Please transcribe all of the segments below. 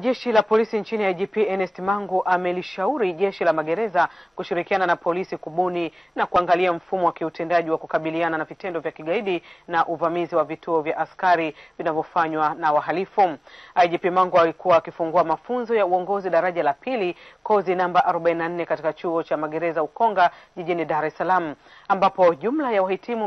Jeshi la polisi nchini IGP Ernest Mangu amelishauri jeshi la magereza kushirikiana na polisi kubuni na kuangalia mfumo wa kiutendaji wa kukabiliana na vitendo vya kigaidi na uvamizi wa vituo vya askari vinavyofanywa na wahalifu. IGP Mangu alikuwa akifungua mafunzo ya uongozi daraja la pili kozi namba 44 katika chuo cha magereza Ukonga jijini Dar es Salaam ambapo jumla ya wahitimu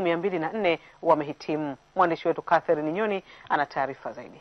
204 wamehitimu. Mwandishi wetu Catherine Nyoni ana taarifa zaidi.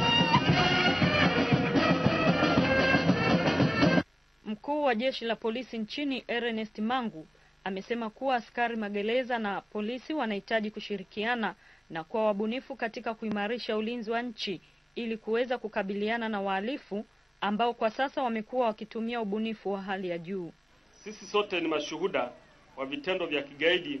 Jeshi la polisi nchini Ernest Mangu amesema kuwa askari magereza na polisi wanahitaji kushirikiana na kuwa wabunifu katika kuimarisha ulinzi wa nchi ili kuweza kukabiliana na wahalifu ambao kwa sasa wamekuwa wakitumia ubunifu wa hali ya juu. Sisi sote ni mashuhuda wa vitendo vya kigaidi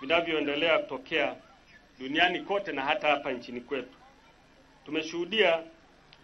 vinavyoendelea kutokea duniani kote na hata hapa nchini kwetu. Tumeshuhudia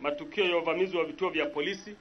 matukio ya uvamizi wa vituo vya polisi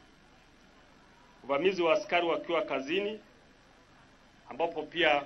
uvamizi wa askari wakiwa kazini, ambapo pia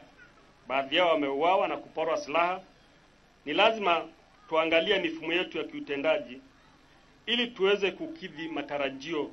baadhi yao wameuawa na kuporwa silaha. Ni lazima tuangalie mifumo yetu ya kiutendaji ili tuweze kukidhi matarajio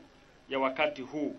ya wakati huu.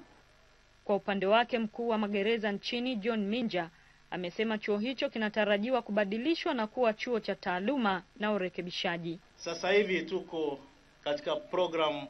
Kwa upande wake, mkuu wa magereza nchini John Minja amesema chuo hicho kinatarajiwa kubadilishwa na kuwa chuo cha taaluma na urekebishaji. Sasa hivi tuko katika programu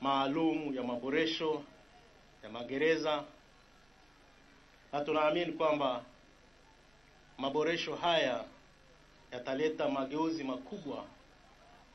maalum ya maboresho ya magereza na tunaamini kwamba maboresho haya yataleta mageuzi makubwa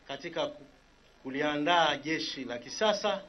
katika kuliandaa jeshi la kisasa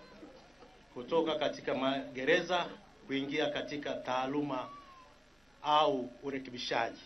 kutoka katika magereza kuingia katika taaluma au urekebishaji.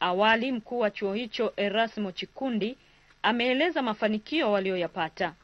Awali mkuu wa chuo hicho Erasmo Chikundi ameeleza mafanikio walioyapata.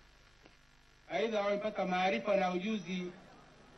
Aidha, wamepata maarifa na ujuzi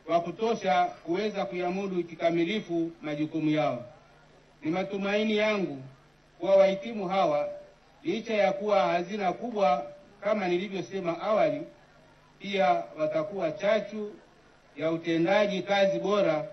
wa kutosha kuweza kuyamudu kikamilifu majukumu yao. Ni matumaini yangu kuwa wahitimu hawa licha ya kuwa hazina kubwa kama nilivyosema awali, pia watakuwa chachu ya utendaji kazi bora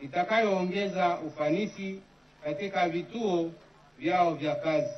itakayoongeza ufanisi katika vituo vyao vya kazi.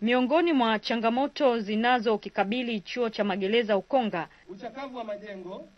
Miongoni mwa changamoto zinazokikabili chuo cha magereza Ukonga, uchakavu wa majengo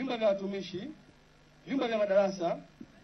vyumba vya watumishi, vyumba vya madarasa,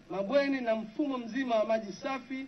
mabweni na mfumo mzima wa maji safi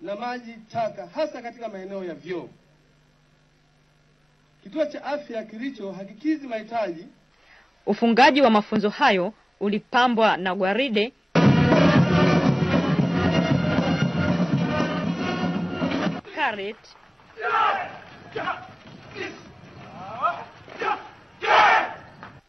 na maji taka, hasa katika maeneo ya vyoo. Kituo cha afya kilicho hakikizi mahitaji. Ufungaji wa mafunzo hayo ulipambwa na gwaride karet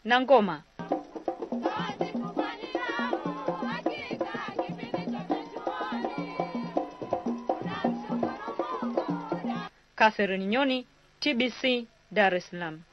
na ngoma. Catherine Nyoni, TBC, Dar es Salaam.